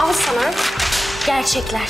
Al sana gerçekler.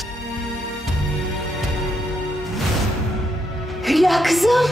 Hülya kızım.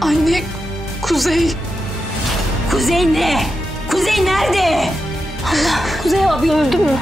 Anne, Kuzey. Kuzey ne? Kuzey nerede? Kuzey abi öldü mü?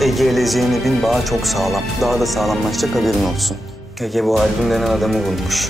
Ege ile Zeynep'in bağı çok sağlam. Daha da sağlamlaşacak haberin olsun. Ege bu Haldun denen adamı bulmuş.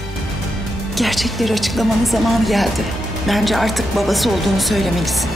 Gerçekleri açıklamanın zamanı geldi. Bence artık babası olduğunu söylemelisin.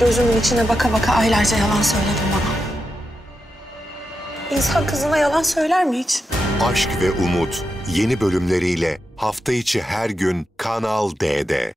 Gözümün içine baka baka aylarca yalan söyledin bana. İnsan kızına yalan söyler mi hiç? Aşk ve Umut yeni bölümleriyle hafta içi her gün Kanal D'de.